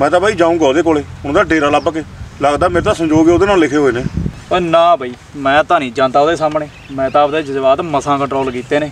ਮੈਂ ਤਾਂ ਬਾਈ ਜਾਊਂਗਾ ਉਹਦੇ ਕੋਲੇ। ਉਹਦਾ ਡੇਰਾ ਲੱਭ ਕੇ। ਲੱਗਦਾ ਮੇਰੇ ਤਾਂ ਸੰਜੋਗ ਉਹਦੇ ਨਾਲ ਲਿਖੇ ਹੋਏ ਨੇ। ਓਏ ਨਾ ਬਈ ਮੈਂ ਤਾਂ ਨਹੀਂ ਜਾਂਦਾ ਉਹਦੇ ਸਾਹਮਣੇ। ਮੈਂ ਤਾਂ ਆਪਦੇ ਜਜ਼ਬਾਤ ਮਸਾਂ ਕੰਟਰੋਲ ਕੀਤੇ ਨੇ।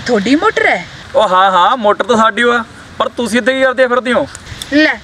ਆ ਤੁਹਾਡੀ ਮੋਟਰ ਹੈ? ਉਹ ਹਾਂ ਹਾਂ ਮੋਟਰ ਤਾਂ ਸਾਡੀ ਓ ਆ ਪਰ ਤੁਸੀਂ ਇੱਥੇ ਕੀ ਕਰਦੇ ਫਿਰਦੇ ਹੋ? ਲੈ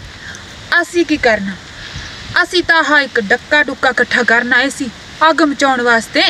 ਅਸੀਂ ਕੀ ਕਰਨਾ? ਅਸੀਂ ਤਾਂ ਹਾਂ ਇੱਕ ਡੱਕਾ ਡੁੱਕਾ ਇਕੱਠਾ ਕਰਨ ਆਏ ਸੀ ਅੱਗ ਮਚਾਉਣ ਵਾਸਤੇ।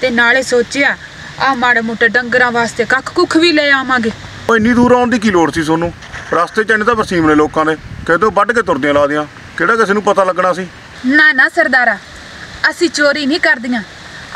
ਤੇ ਨਾਲੇ ਸੋਚਿਆ ਆ ਮਾੜੇ ਮੋਟੇ ਡੰਗਰਾਂ ਵਾਸਤੇ ਕੱਖ ਕੁੱਖ ਵੀ ਲੈ ਆਵਾਂਗੇ। ਉਹ ਇੰਨੀ ਦੂਰ ਆਉਣ ਦੀ ਕੀ ਲੋੜ ਸੀ ਤੁਹਾਨੂੰ? ਰਸਤੇ 'ਚ ਇੰਨੇ ਤਾਂ ਵਸੀਮ ਨੇ ਲੋਕਾਂ ਨੇ ਕਿਤੇ ਵੱਢ ਕੇ ਤੁਰਦੀਆਂ ਲਾਦੀਆਂ ਕਿਹੜਾ ਕਿਸੇ ਨੂੰ ਪਤਾ ਲੱਗਣਾ ਸੀ? ਨਾ ਨਾ ਸਰਦਾਰਾ ਅਸੀਂ ਚੋਰੀ ਨਹੀਂ ਕਰਦੀਆਂ।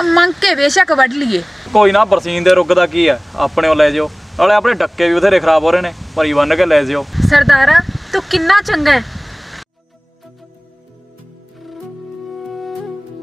ਮੰਗ ਕੇ ਬੇਸ਼ੱਕ ਵੱਢ ਲਈਏ। ਕੋਈ ਨਾ ਬਰਸੀਨ ਦੇ ਰੁੱਗ ਦਾ ਕੀ ਹੈ? ਆਪਣੇ ਉਹ ਲੈ ਜਿਓ। ਨਾਲੇ ਆਪਣੇ ਡੱਕੇ ਵੀ ਬਥੇਰੇ ਖਰਾਬ ਹੋ ਰਹੇ ਨੇ। ਭਰੀ ਬੰਨ ਕੇ ਲੈ ਜਿਓ। ਸਰਦਾਰਾ ਤੂੰ ਕਿੰਨਾ ਚੰਗਾ ਹੈ।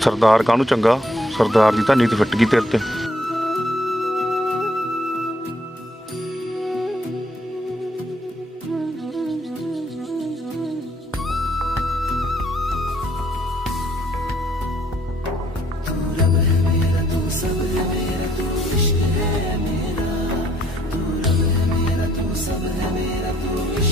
ਸਰਦਾਰ ਕਾਹਨੂੰ ਚੰਗਾ? ਸਰਦਾਰ ਦੀ ਤਾਂ ਨੀਤ ਫਿੱਟ ਗਈ ਤੇਰੇ ਤੇ।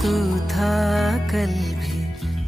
तू था कल भी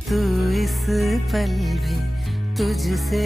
तू इस पल भी तुझसे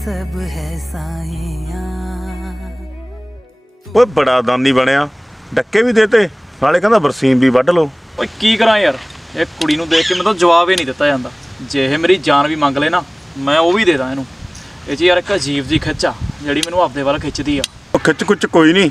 सब है साइया ਓਏ ਬੜਾ ਦਾਨੀ ਬਣਿਆ ਡੱਕੇ ਵੀ ਦੇਤੇ ਨਾਲੇ ਕਹਿੰਦਾ ਬਰਸੀਮ ਵੀ ਵੱਢ ਲਓ ਓਏ ਕੀ ਕਰਾਂ ਯਾਰ ਇਹ ਕੁੜੀ ਨੂੰ ਦੇਖ ਕੇ ਮੈਨੂੰ ਤਾਂ ਜਵਾਬ ਹੀ ਨਹੀਂ ਦਿੱਤਾ ਜਾਂਦਾ ਜੇ ਇਹ ਮੇਰੀ ਜਾਨ ਵੀ ਮੰਗ ਲੇ ਨਾ ਮੈਂ ਉਹ ਵੀ ਦੇ ਦਾਂ ਇਹਨੂੰ ਇਹ 'ਚ ਯਾਰ ਇੱਕ ਅਜੀਬ ਜੀ ਖਿੱਚ ਆ ਜਿਹੜੀ ਮੈਨੂੰ ਆਪਦੇ ਵੱਲ ਖਿੱਚਦੀ ਆ ਉਹ ਖਿੱਚ ਕੁੱਚ ਕੋਈ ਨਹੀਂ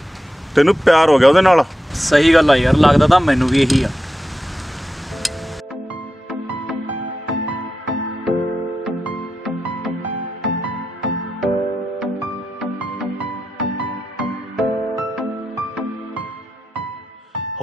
ਤੈਨੂੰ ਪਿਆਰ ਹੋ ਗਿਆ ਉਹਦੇ ਨਾਲ ਸਹੀ ਗੱਲ ਆ ਯਾਰ ਲੱਗਦਾ ਤਾਂ ਮੈਨੂੰ ਵੀ ਇਹੀ ਆ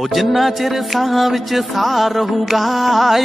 ਹੋ ਜਿੰਨਾ ਚਿਰ ਸਾਹਾਂ ਵਿੱਚ ਸਾਹ ਰਹੂਗਾ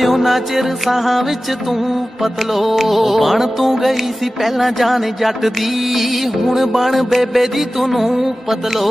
ਉਹਨਾਂ ਚਿਰ ਸਾਹਾਂ ਵਿੱਚ ਤੂੰ ਪਤਲੋ। ਬਣ ਤੂੰ ਗਈ ਸੀ ਪਹਿਲਾਂ ਜਾਣ ਜੱਟ ਦੀ, ਹੁਣ ਬਣ ਬੇਬੇ ਦੀ ਤੂੰ ਪਤਲੋ।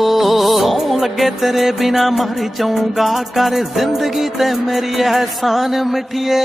ਸੌ ਲੱਗੇ ਤੇਰੇ ਬਿਨਾ ਮਰ ਜਾਊਂਗਾ ਕਰ ਜ਼ਿੰਦਗੀ ਤੇ ਮੇਰੀ ਅਹਿਸਾਨ ਮਿਠੀਏ।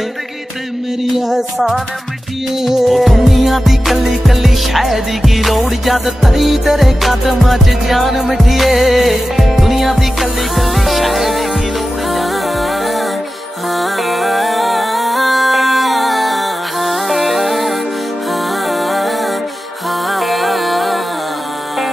ਜ਼ਿੰਦਗੀ ਤੇ ਮੇਰੀ ਅਹਿਸਾਨ ਦੁਨੀਆ ਦੀ ਕੱਲੀ ਕੱਲੀ ਸ਼ਾਇਦ ਕੀ ਲੋੜ ਜਦ ਤਰੀ ਤੇਰੇ ਕਦਮਾਂ 'ਚ ਜਾਨ ਮਿਠੀਏ ਦੁਨੀਆ ਦੀ ਕੱਲੀ ਕੱਲੀ ਸ਼ਾਇਦ ਕੀ ਲੋੜ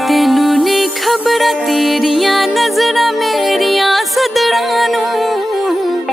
ਤੈਨੂੰ ਨਹੀਂ ਖਬਰਾਂ ਤੇਰੀਆਂ ਨਜ਼ਰਾਂ ਮੇਰੀਆਂ ਸਦਰਾਂ ਨੂੰ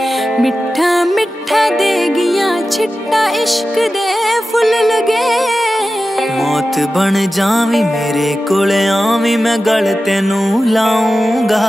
ਮਿੱਠਾ ਮਿੱਠਾ ਦੇ ਗਿਆ ਛਿੱਟਾ ਇਸ਼ਕ ਦੇ ਫੁੱਲ ਲਗੇ। ਮੌਤ ਬਣ ਜਾਵੀਂ ਮੇਰੇ ਕੋਲ ਆਵੀਂ ਮੈਂ ਗਲ ਤੈਨੂੰ ਲਾਉਂਗਾ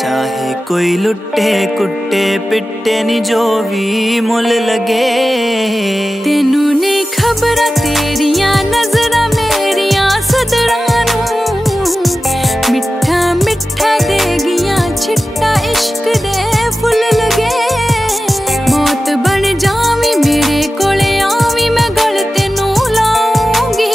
ਚਾਹੇ ਕੋਈ ਲੁੱਟੇ ਕੁੱਟੇ ਪਿੱਟੇ ਨਹੀਂ ਜੋ ਵੀ ਮੁੱਲ ਲਗੇ। ਤੈਨੂੰ ਨਹੀਂ ਖਬਰਾਂ ਤੇਰੀਆਂ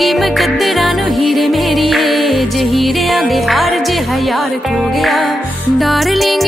ਰੋਵੇਂਗੀ ਮੈਂ ਕਦਰਾਂ ਨੂੰ ਹੀਰੇ ਮੇਰੀਏ, ਜੇ ਹੀਰਿਆਂ ਦੇ ਹਾਰ ਜੇ ਹਯਾਰ ਖੋ ਗਿਆ। ਡਾਰਲਿੰਗ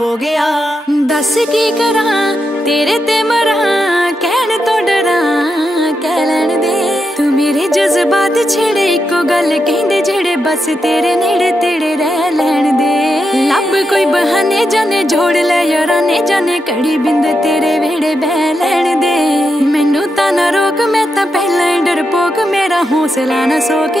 ਹਯਾਰ ਗਿਆ। ਦੱਸ ਕੀ ਕਰਾਂ, ਤੇਰੇ ਤੇ ਮਰਾਂ, ਕਹਿਣ ਤੋਂ ਡਰਾਂ, ਕਹਿ ਲੈਣ ਦੇ। ਤੂੰ ਮੇਰੇ ਜਜ਼ਬਾਤ ਛੇੜੇ, ਇੱਕੋ ਗੱਲ ਕਹਿੰਦੇ ਜਿਹੜੇ ਬਸ ਤੇਰੇ ਨੇੜੇ ਤੇੜੇ ਰਹਿ ਲੈਣ ਦੇ। ਲੱਭ ਕੋਈ ਬਹਾਨੇ ਜਾਣੇ ਜੋੜ ਲੈ ਯਾਰਾਂ ਨੇ ਜਾਣੇ ਕੜੀ ਬਿੰਦ ਤੇਰੇ ਵੇੜੇ ਬਹਿ ਲੈਣ ਦੇ। ਮੈਨੂੰ ਤਾਂ ਨਾ ਰੋਕ, ਮੈਂ ਤਾਂ ਪਹਿਲਾਂ ਹੀ ਡਰਪੋਕ ਮੇਰਾ ਹੌਸਲਾ ਨਾ ਸੋ ਕੇ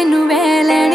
ਇਹਨੂੰ ਵਹਿ ਲੈਣ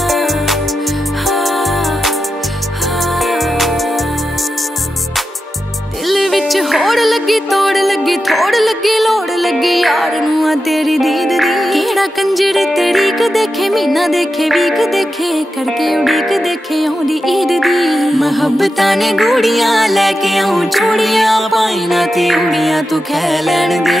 ਲੱਗੀ ਯਾਰ ਨੂੰ ਆ ਤੇਰੀ ਦੀਦ ਦੀ। ਕਿਹੜਾ ਕੰਜਰ ਤੇਰੀ ਕ ਦੇਖੇ, ਮਹੀਨਾ ਦੇਖੇ, ਵੀਕ ਦੇਖੇ, ਕਰਕੇ ਉਡੀਕ ਦੇਖੇ ਆਉਂਦੀ ਈਦ ਦੀ। ਮੁਹੱਬਤਾਂ ਨੇ ਗੂੜੀਆਂ ਲੈ ਕੇ ਆਉਂ, ਚੂੜੀਆਂ ਪਾਈਨਾ ਤੇ ਉੜੀਆਂ ਤੂੰ ਖੈ ਲੈਣ ਦੇ।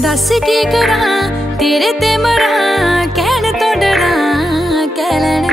ਦੱਸ ਕੀ ਕਰਾਂ, ਤੇਰੇ ਤੇ ਮਰਾਂ, ਕਹਿਣ ਤੋਂ ਡਰਾਂ, ਕਹਿ ਲੈਣ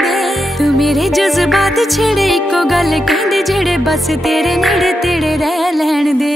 ਮੇਰੇ ਜਜ਼ਬਾਤ ਛੇੜੇ ਇੱਕੋ ਗੱਲ ਕਹਿੰਦੇ ਜਿਹੜੇ ਬਸ ਤੇਰੇ ਨੇੜੇ ਤੇੜੇ ਰਹਿ ਲੈਣ ਦੇ।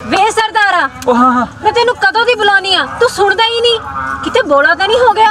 ਵੇ ਸਰਦਾਰਾ ਉਹ ਹਾਂ ਹਾਂ। ਮੈਂ ਤੈਨੂੰ ਕਦੋਂ ਦੀ ਬੁਲਾਉਣੀ ਆ? ਤੂੰ ਸੁਣਦਾ ਹੀ ਨਹੀਂ। ਕਿਤੇ ਬੋਲਾ ਤਾਂ ਨਹੀਂ ਹੋ ਗਿਆ?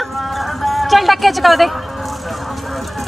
ਚੱਲ ਡੱਕੇ ਚਕਾ ਦੇ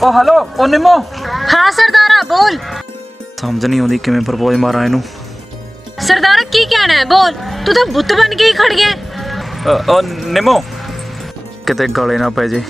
ਉਹ ਹਲੋ ਉਹ ਨਿੰਮੋ। ਸਮਝ ਨਹੀਂ ਆਉਂਦੀ ਕਿਵੇਂ ਪ੍ਰਪੋਜ਼ ਮਾਰਾਂ ਇਹਨੂੰ। ਸਰਦਾਰਾ ਕੀ ਕਹਿਣਾ ਹੈ? ਬੋਲ। ਤੂੰ ਤਾਂ ਬੁੱਤ ਬਣ ਕੇ ਹੀ ਖੜ ਗਿਆ। ਅ, ਉਹ ਨਿੰਮੋ। ਕਿਤੇ ਗਲੇ ਨਾ ਪੈ ਜੇ।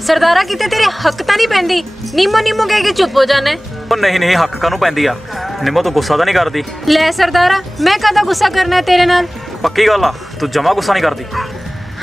ਸਰਦਾਰਾ ਕਿਤੇ ਤੇਰੇ ਹੱਕ ਤਾਂ ਨਹੀਂ ਪੈਂਦੀ? ਨੀਮੋ ਨੀਮੋ ਕਹਿ ਕੇ ਚੁੱਪ ਹੋ ਜਾਣਾ ਹੈ। ਉਹ ਨਹੀਂ ਨਹੀਂ ਹੱਕ ਕਾਨੂੰ ਪੈਂਦੀ ਆ? ਨਿੰਮੋ ਤੂੰ ਗੁੱਸਾ ਤਾਂ ਨਹੀਂ ਕਰਦੀ? ਲੈ ਸਰਦਾਰਾ ਮੈਂ ਕਦਾ ਗੁੱਸਾ ਕਰਨਾ ਹੈ ਤੇਰੇ ਨਾਲ? ਪੱਕੀ ਗੱਲ ਆ ਤੂੰ ਜਮਾ ਗੁੱਸਾ ਨਹੀਂ ਕਰਦੀ।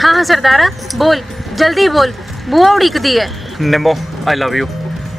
ਹਾਂ ਹਾਂ ਸਰਦਾਰਾ ਬੋਲ। ਜਲਦੀ ਬੋਲ। ਬੂਆ ਉੜੀਕਦੀ ਹੈ। Nimmo I love you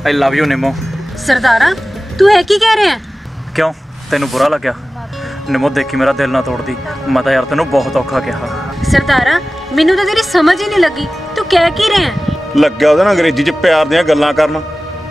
I love you Nimmo. ਸਰਦਾਰਾ ਤੂੰ ਇਹ ਕੀ ਕਹਿ ਰਿਹਾ? ਹੈ ਕਿਉਂ? ਤੈਨੂੰ ਬੁਰਾ ਲੱਗਿਆ? ਨਿੰਮੋ ਦੇਖੀ ਮੇਰਾ ਦਿਲ ਨਾ ਤੋੜਦੀ। ਮੈਂ ਤਾਂ ਯਾਰ ਤੈਨੂੰ ਬਹੁਤ ਔਖਾ ਕਿਹਾ। ਸਰਦਾਰਾ ਮੈਨੂੰ ਤਾਂ ਤੇਰੀ ਸਮਝ ਹੀ ਨਹੀਂ ਲੱਗੀ। ਤੂੰ ਕਹਿ ਕੀ ਰਿਹਾ? ਲੱਗਿਆ ਉਹਦੇ ਨਾਲ ਅੰਗਰੇਜ਼ੀ 'ਚ ਪਿਆਰ ਦੀਆਂ ਗੱਲਾਂ ਕਰਨ।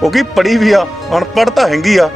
ਉਹ ਕੀ ਪੜੀ ਵੀ ਆ ਅਨਪੜ੍ਹ ਤਾਂ ਹੈਗੀ ਆ।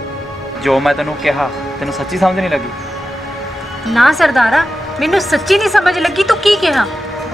ਜੋ ਮੈਂ ਤੈਨੂੰ ਕਿਹਾ ਤੈਨੂੰ ਸੱਚੀ ਸਮਝ ਨਹੀਂ ਲੱਗੀ? ਨਾ ਸਰਦਾਰਾ ਮੈਨੂੰ ਸੱਚੀ ਨਹੀਂ ਸਮਝ ਲੱਗੀ। ਤੂੰ ਕੀ ਕਿਹਾ?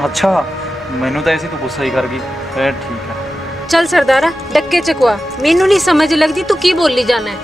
ਅੱਛਾ ਮੈਨੂੰ ਤਾਂ ਐਸੀ ਤੂੰ ਗੁੱਸਾ ਹੀ ਕਰ ਗਈ। ਫੇਰ ਠੀਕ ਆ। ਚੱਲ ਸਰਦਾਰਾ ਡੱਕੇ ਚਕਵਾ ਮੈਨੂੰ ਨਹੀਂ ਸਮਝ ਲੱਗਦੀ ਤੂੰ ਕੀ ਬੋਲੀ ਜਾਣਾ ਹੈ।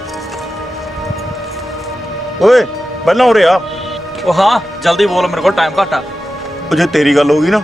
ਓਏ ਪਹਿਲਾਂ ਉਰੇ ਆ। ਉਹ ਹਾਂ ਜਲਦੀ ਬੋਲ ਮੇਰੇ ਕੋਲ ਟਾਈਮ ਘੱਟ ਆ। ਉਹ ਜੇ ਤੇਰੀ ਗੱਲ ਹੋ ਗਈ ਨਾ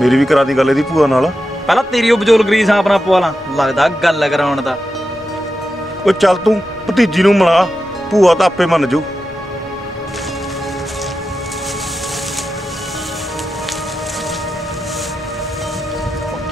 ਮੇਰੀ ਵੀ ਕਰਾ ਦੀ ਗੱਲ ਇਹਦੀ ਭੂਆ ਨਾਲ। ਪਹਿਲਾਂ ਤੇਰੀ ਉਹ ਬਜ਼ੁਰਗ ਰੀਸ ਆ ਆਪਣਾ ਪਵਾਲਾ ਲੱਗਦਾ ਗੱਲ ਕਰਾਉਣ ਦਾ। ਉਹ ਚੱਲ ਤੂੰ ਭਤੀਜੀ ਨੂੰ ਮਿਲਾ ਭੂਆ ਤਾਂ ਆਪੇ ਮੰਨ ਜੂ।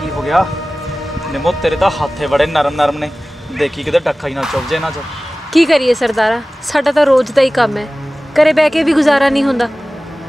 ਕੀ ਹੋ ਗਿਆ? ਨਿੰਮੋ ਤੇਰੇ ਤਾਂ ਹੱਥੇ ਬੜੇ ਨਰਮ ਨਰਮ ਨੇ। ਦੇਖੀ ਕਿਤੇ ਡੱਖਾ ਹੀ ਨਾ ਚੁੱਭ ਜੇ ਨਾ ਚ। ਕੀ ਕਰੀਏ ਸਰਦਾਰਾ? ਸਾਡਾ ਤਾਂ ਰੋਜ਼ ਦਾ ਹੀ ਕੰਮ ਹੈ। ਘਰੇ ਬਹਿ ਕੇ ਵੀ ਗੁਜ਼ਾਰਾ ਨਹੀਂ ਹੁੰਦਾ।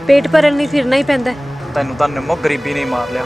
ਪੇਟ ਭਰਨ ਲਈ ਫਿਰਨਾ ਹੀ ਪੈਂਦਾ। ਤੈਨੂੰ ਤਾਂ ਨਿੰਮੋ ਗਰੀਬੀ ਨਹੀਂ ਮਾਰ ਲਿਆ।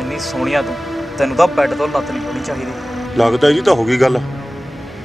ਇੰਨੀ ਸੋਹਣੀਆ ਤੂੰ। ਤੈਨੂੰ ਤਾਂ ਬੈੱਡ ਤੋਂ ਲੱਤ ਨਹੀਂ ਹੋਣੀ ਚਾਹੀਦੀ। ਲੱਗਦਾ ਜੀ ਤਾਂ ਹੋ ਗਈ ਗੱਲ।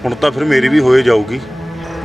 ਹੁਣ ਤਾਂ ਫਿਰ ਮੇਰੀ ਵੀ ਹੋਏ ਜਾਊਗੀ।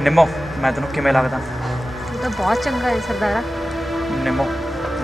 ਨਿੰਮੋ ਮੈਂ ਤੈਨੂੰ ਕਿਵੇਂ ਲੱਗਦਾ? ਤੂੰ ਤਾਂ ਬਹੁਤ ਚੰਗਾ ਹੈ ਸਰਦਾਰਾ। ਨਿੰਮੋ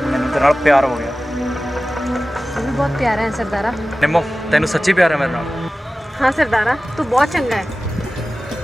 ਮੈਨੂੰ ਤੇਰੇ ਨਾਲ ਪਿਆਰ ਹੋ ਗਿਆ। ਵੀ ਬਹੁਤ ਪਿਆਰਾ ਹੈ ਸਰਦਾਰਾ ਨਿੰਮੋ ਤੈਨੂੰ ਸੱਚੀ ਪਿਆਰ ਹੈ ਮੇਰੇ ਨਾਲ ਹਾਂ ਸਰਦਾਰਾ ਤੂੰ ਬਹੁਤ ਚੰਗਾ ਹੈ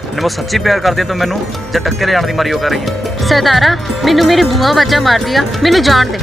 ਨਿੰਮੋ ਸੱਚੀ ਪਿਆਰ ਕਰਦੀ ਤੂੰ ਮੈਨੂੰ ਜਾਂ ਟੱਕੇ ਲੈ ਜਾਣ ਦੀ ਮਾਰੀ ਉਹ ਕਰ ਰਹੀ ਹੈ ਸਰਦਾਰਾ ਮੈਨੂੰ ਮੇਰੀ ਬੂਆ ਵਾਜਾ ਮਾਰਦੀ ਆ ਮੈਨੂੰ ਜਾਣ ਦੇ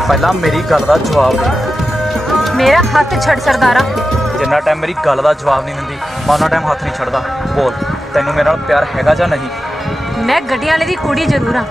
ਪਹਿਲਾਂ ਮੇਰੀ ਗੱਲ ਦਾ ਜਵਾਬ ਦੇ ਮੇਰਾ ਹੱਥ ਛੱਡ ਸਰਦਾਰਾ ਜਿੰਨਾ ਟਾਈਮ ਮੇਰੀ ਗੱਲ ਦਾ ਜਵਾਬ ਨਹੀਂ ਦਿੰਦੀ ਮੈਂ ਉਹਨਾਂ ਟਾਈਮ ਹੱਥ ਨਹੀਂ ਛੱਡਦਾ ਬੋਲ ਤੈਨੂੰ ਮੇਰੇ ਨਾਲ ਪਿਆਰ ਹੈਗਾ ਜਾਂ ਨਹੀਂ ਮੈਂ ਗੱਡੀਆਂ ਵਾਲੇ ਦੀ ਕੁੜੀ ਜ਼ਰੂਰ ਹਾਂ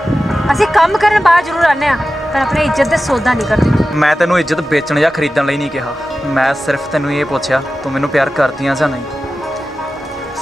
ਅਸੀਂ ਕੰਮ ਕਰਨ ਬਾਹਰ ਜ਼ਰੂਰ ਆਨੇ ਆ ਪਰ ਆਪਣੀ ਇੱਜ਼ਤ ਦੇ ਸੌਦਾ ਨਹੀਂ ਕਰਦੇ ਮੈਂ ਤੈਨੂੰ ਇੱਜ਼ਤ ਵੇਚਣ ਜਾਂ ਖਰੀਦਣ ਲਈ ਨਹੀਂ ਕਿਹਾ। ਮੈਂ ਸਿਰਫ ਤੈਨੂੰ ਇਹ ਪੁੱਛਿਆ ਤੂੰ ਮੈਨੂੰ ਪਿਆਰ ਕਰਦੀਆਂ ਜਾਂ ਨਹੀਂ?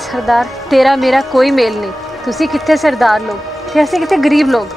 ਸਰਦਾਰ ਤੇਰਾ ਮੇਰਾ ਕੋਈ ਮੇਲ ਨਹੀਂ। ਤੁਸੀਂ ਕਿੱਥੇ ਸਰਦਾਰ ਲੋਕ? ਤੇ ਅਸੀਂ ਕਿੱਥੇ ਗਰੀਬ ਲੋਕ?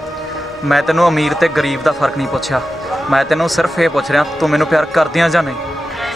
ਮੈਂ ਤੈਨੂੰ ਅਮੀਰ ਤੇ ਗਰੀਬ ਦਾ ਫ਼ਰਕ ਨਹੀਂ ਪੁੱਛਿਆ। ਮੈਂ ਤੈਨੂੰ ਸਿਰਫ ਇਹ ਪੁੱਛ ਰਿਹਾ ਤੂੰ ਮੈਨੂੰ ਪਿਆਰ ਕਰਦੀਆਂ ਜਾਂ ਨਹੀਂ?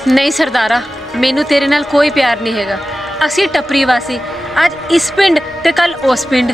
ਨਹੀਂ ਸਰਦਾਰਾ ਮੈਨੂੰ ਤੇਰੇ ਨਾਲ ਕੋਈ ਪਿਆਰ ਨਹੀਂ ਹੈਗਾ। ਅਸੀਂ ਟੱਪਰੀ ਵਾਸੀ ਅੱਜ ਇਸ ਪਿੰਡ ਤੇ ਕੱਲ ਉਸ ਪਿੰਡ।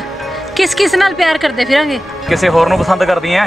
ਕਿਸ ਕਿਸ ਨਾਲ ਪਿਆਰ ਕਰਦੇ ਫਿਰਾਂਗੇ? ਕਿਸੇ ਹੋਰ ਨੂੰ ਪਸੰਦ ਕਰਦੀ ਐ?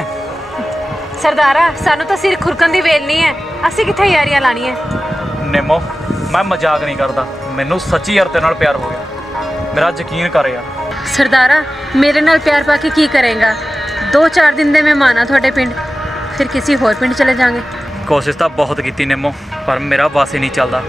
ਸਰਦਾਰਾ ਸਾਨੂੰ ਤਾਂ ਸਿਰ ਖੁਰਕਣ ਦੀ ਵੇਲ ਨਹੀਂ ਹੈ। ਅਸੀਂ ਕਿੱਥੇ ਯਾਰੀਆਂ ਲਾਣੀਆਂ ਨਿੰਮੋ ਮੈਂ ਮਜ਼ਾਕ ਨਹੀਂ ਕਰਦਾ। ਮੈਨੂੰ ਸੱਚੀ ਯਾਰ ਨਾਲ ਪਿਆਰ ਹੋ ਗਿਆ। ਮੇਰਾ ਯਕੀਨ ਕਰ ਯਾਰ। ਸਰਦਾਰਾ ਮੇਰੇ ਨਾਲ ਪਿਆਰ ਪਾ ਕੇ ਕੀ ਕਰੇਗਾ? ਦੋ ਚਾਰ ਦਿਨ ਦੇ ਮਹਿਮਾਨ ਆ ਤੁਹਾਡੇ ਪਿੰਡ। ਫਿਰ ਕਿਸੇ ਹੋਰ ਪਿੰਡ ਚਲੇ ਜਾਾਂਗੇ। ਕੋਸ਼ਿਸ਼ ਤਾਂ ਬਹੁਤ ਕੀਤੀ ਨਿੰਮੋ ਪਰ ਮੇਰਾ ਵਾਸੇ ਨਹੀਂ ਚੱਲਦਾ।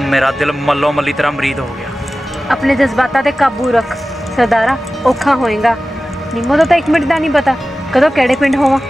ਮੇਰਾ ਦਿਲ ਮੱਲੋ ਮੱਲੀ ਤਰ੍ਹਾਂ ਮਰੀਦ ਹੋ ਗਿਆ। ਆਪਣੇ ਜਜ਼ਬਾਤਾਂ ਤੇ ਕਾਬੂ ਰੱਖ। ਸਰਦਾਰਾ ਔਖਾ ਹੋਏਗਾ। ਨਿੰਮੋ ਦਾ ਤਾਂ ਇੱਕ ਮਿੰਟ ਦਾ ਨਹੀਂ ਪਤਾ। ਕਦੋਂ ਕਿਹੜੇ ਪਿੰਡ ਹੋਵਾਂ?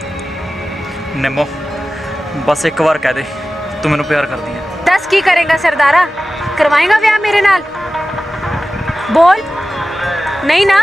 ਨਿੰਮੋ ਬਸ ਇੱਕ ਵਾਰ ਕਹਿ ਦੇ ਤੂੰ ਮੈਨੂੰ ਪਿਆਰ ਕਰਦੀ ਹੈ। ਦੱਸ ਕੀ ਕਰੇਗਾ ਸਰਦਾਰਾ? ਕਰਵਾਏਗਾ ਵਿਆਹ ਮੇਰੇ ਨਾਲ? ਬੋਲ। ਨਹੀਂ ਨਾ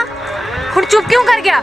ਹੁਣ ਚੁੱਪ ਕਿਉਂ ਕਰ ਗਿਆ?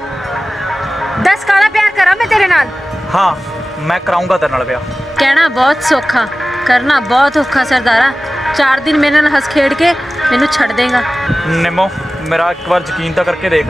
ਦੱਸ ਕਾਹਦਾ ਪਿਆਰ ਕਰਾਂ ਮੈਂ ਤੇਰੇ ਨਾਲ? ਹਾਂ ਮੈਂ ਕਰਾਉਂਗਾ ਤੇਰੇ ਨਾਲ ਵਿਆਹ। ਕਹਿਣਾ ਬਹੁਤ ਸੌਖਾ ਕਰਨਾ ਬਹੁਤ ਔਖਾ ਸਰਦਾਰਾ। ਚਾਰ ਦਿਨ ਮੇਰੇ ਨਾਲ ਹੱਸ ਖੇਡ ਕੇ ਮੈਨੂੰ ਛੱਡ ਦੇਗਾ। ਨਿੰਮੋ ਮੇਰਾ ਇੱਕ ਵਾਰ ਯਕੀਨ ਤਾਂ ਕਰਕੇ ਦੇਖ।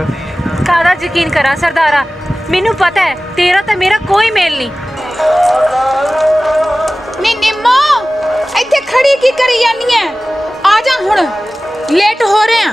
ਕਾਹਦਾ ਯਕੀਨ ਕਰਾਂ ਸਰਦਾਰਾ? ਮੈਨੂੰ ਪਤਾ ਹੈ ਤੇਰਾ ਤਾਂ ਮੇਰਾ ਕੋਈ ਮੇਲ ਨਹੀਂ। ਨੀ ਨਿੰਮੋ ਇੱਥੇ ਖੜੀ ਕੀ ਕਰੀ ਜਾਨੀ ਐ? ਆ ਜਾ ਹੁਣ ਲੇਟ ਹੋ ਰਹੇ ਆ।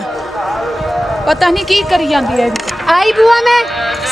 ਪਤਾ ਨਹੀਂ ਕੀ ਕਰੀ ਜਾਂਦੀ ਐ ਆਈ ਬੂਆ ਮੈਂ।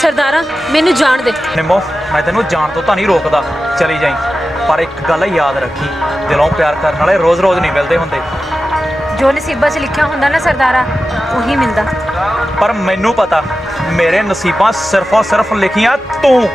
ਸਰਦਾਰਾ ਮੈਨੂੰ ਜਾਣ ਦੇ। ਨਿੰਮੋ ਮੈਂ ਤੈਨੂੰ ਜਾਣ ਤੋਂ ਤਾਂ ਨਹੀਂ ਰੋਕਦਾ। ਚਲੀ ਜਾਈ। ਪਰ ਇੱਕ ਗੱਲ ਯਾਦ ਰੱਖੀ ਦਿਲੋਂ ਪਿਆਰ ਕਰਨ ਵਾਲੇ ਰੋਜ਼-ਰੋਜ਼ ਨਹੀਂ ਮਿਲਦੇ ਹੁੰਦੇ। ਜੋ ਨਸੀਬਾਂ 'ਚ ਲਿਖਿਆ ਹੁੰਦਾ ਨਾ ਸਰਦਾਰਾ ਉਹੀ ਮਿਲਦਾ। ਪਰ ਮੈਨੂੰ ਪਤਾ ਮੇਰੇ ਨਸੀਬਾਂ ਸਿਰਫੋਂ ਸਿਰਫ ਲਿਖੀਆਂ ਤੂੰ।